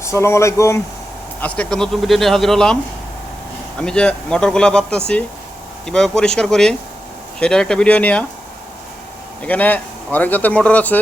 আসসালামু আলাইকুম। আজকে একটা নতুন ভিডিও নিয়ে হাজির হলাম। আমি যে মোটরগুলো ভাবতেছি, কীভাবে পরিষ্কার করি, সেটার একটা ভিডিও নিয়ে। এখানে অনেক জাতের মোটর আছে,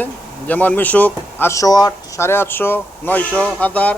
যেমন মিশুক, আটশো আট সাড়ে আটশো, নয়শো, হাজার,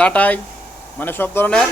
ডাটাই মানে সব ধরনের।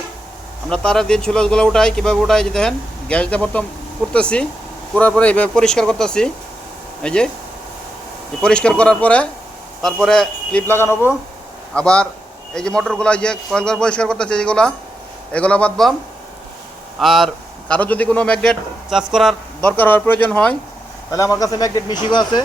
আমরা তারা দিয়ে ছিল উঠাই, কীভাবে উঠাই যে দেখেন, গ্যাস দিয়ে প্রথম করতেছি করার পরে এইভাবে পরিষ্কার করতেছি। এই যে পরিষ্কার করার পরে, তারপরে ক্লিপ লাগানো। আবার এই যে মোটরগুলো যে কয়েলগুলো পরিষ্কার করতেছে যেগুলো এগুলো বাদ বাদবাম আর কারও যদি কোনো ম্যাগনেট চার্জ করার দরকার হওয়ার প্রয়োজন হয়, তাহলে আমার কাছে ম্যাগনেট মিশিংও আছে।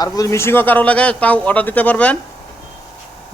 আর যদি মিশিংও কারও লাগে, তাও অর্ডার দিতে পারবেন।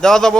দেওয়া যাব।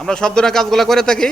আমরা সব ধরনের কাজগুলো করে থাকি।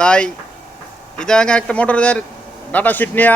তাই ইদানিং একটা মোটরের ডাটা শিট নিয়ে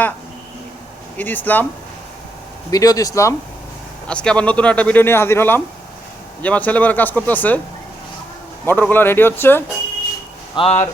ঈদ ইসলাম ভিডিও দিছিলাম। আজকে আবার নতুন একটা ভিডিও নিয়ে হাজির হলাম। যে আমার ছেলেবেলা কাজ করতেছে। মোটরগুলো রেডি হচ্ছে। আর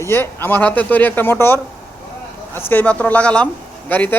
এই যে আমার হাতে তৈরি একটা মোটর আজকে এই মাত্র লাগালাম গাড়িতে।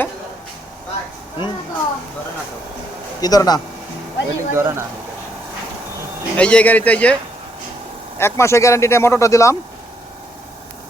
কি ধরে না? এই যে গাড়িতে, এই যে এক মাসের গ্যারান্টি নিয়ে মোটরটা দিলাম।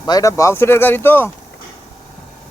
বা এটা বাউ সিটের গাড়ি তো।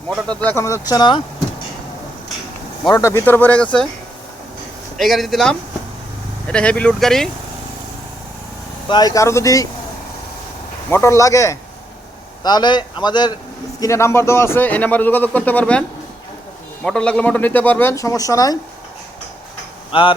মোটরটা তো এখনও যাচ্ছে না। মোটরটা ভিতরে পড়ে গেছে। এই গাড়িতে দিলাম। এটা হেভি লুট গাড়ি। তাই কারও যদি মোটর লাগে, তাহলে আমাদের স্ক্রিনে নাম্বার দেওয়া আছে, এই নাম্বারে যোগাযোগ করতে পারবেন। মোটর লাগলে মোটর নিতে পারবেন, সমস্যা নাই। আর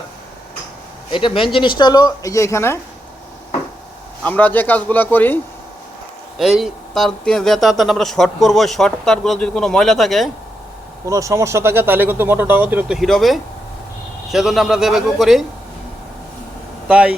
এটা মেন জিনিসটা হলো এই যে এখানে, আমরা যে কাজগুলো করি, এই তার যে তার আমরা শর্ট করব শর্ট তারগুলো যদি কোনো ময়লা থাকে, কোনো সমস্যা থাকে, তাহলে কিন্তু মোটরটা অতিরিক্ত হিট হবে। সেজন্য আমরা দেবে করি, তাই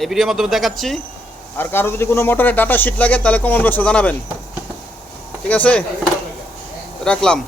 এই ভিডিওর মাধ্যমে দেখাচ্ছি। আর কারও যদি কোনো মোটরে ডাটা শিট লাগে, তাহলে কমন বক্সে জানাবেন। ঠিক আছে? রাখলাম।